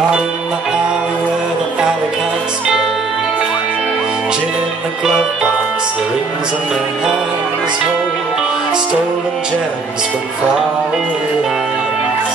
Out in the alley where the alley cats play Gin in the glove box, the rings on their hands hold Stolen gems from faraway lands.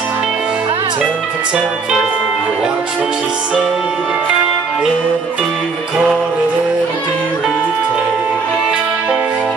Temper, temper, you watch what you say. It'll be recorded, it'll be replayed.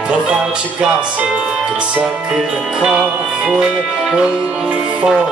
Puff out your gossip and suck in a cough. We're waiting for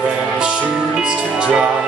them shoes to drop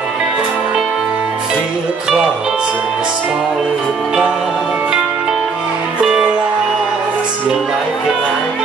You like it like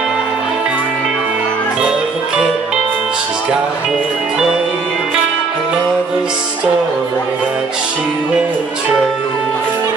Clever kitten, she's got her prey. Another story that she will trade.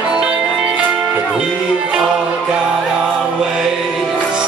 And we've all got our ways.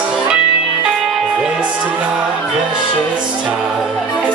Of wasting our precious time.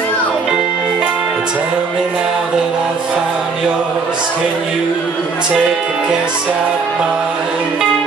But Tell me now that I've found yours. Can you take a guess at mine?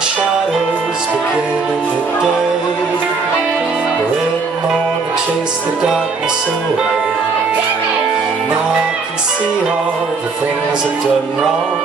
Shadows begin in the day. Red morning chase the darkness away. Now I can see all the things I've done wrong.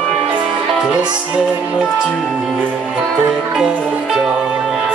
Glistening with dew in the break of dawn.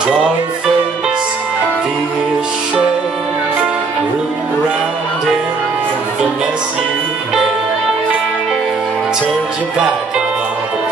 Draw your face, be ashamed Root around in the mess you made. Turned your back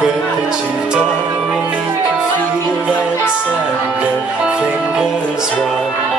good that you've done, you can feel that slender fingers run.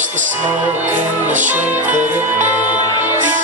Watch the smoke and the shape that it makes.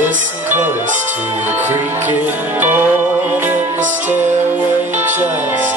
Listen close to the creaking board In the stairway just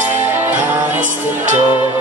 past the door.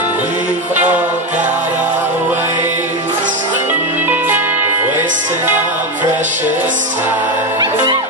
And we've all got our ways Of wasting our precious time.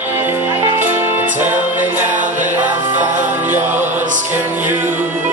Tell me now that I've found yours. Can you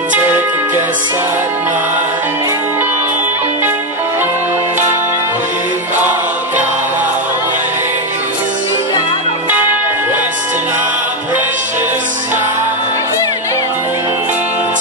take a guess at mine?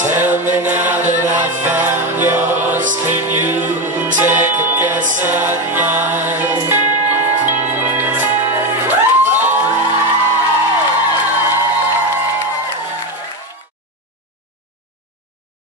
Tell me now that I've found yours. Can you take